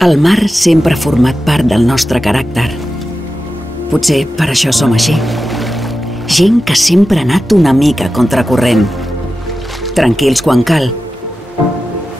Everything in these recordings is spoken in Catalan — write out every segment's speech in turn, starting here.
El mar sempre ha format part del nostre caràcter. Potser per això som així. Gent que sempre ha anat una mica contracorrent. Tranquils quan cal.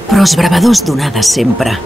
Però esbravadors d'onades sempre.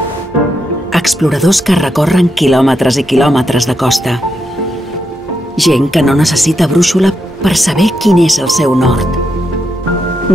Exploradors que recorren quilòmetres i quilòmetres de costa. Gent que no necessita brúixola per saber quin és el seu nord.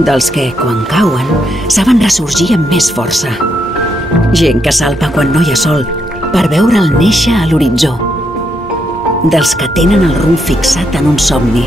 Dels que, quan cauen, saben ressorgir amb més força. Gent que salpa quan no hi ha sol per veure'l néixer a l'horitzó. Dels que tenen el rumb fixat en un somni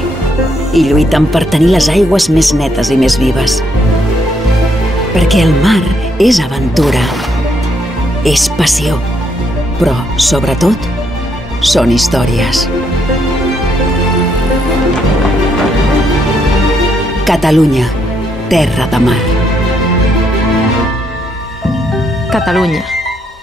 i lluiten per tenir les aigües més netes i més vives. Perquè el mar és aventura, és passió, però, sobretot, són històries. Catalunya, terra de mar. Catalunya.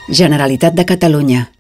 Generalitat de Catalunya.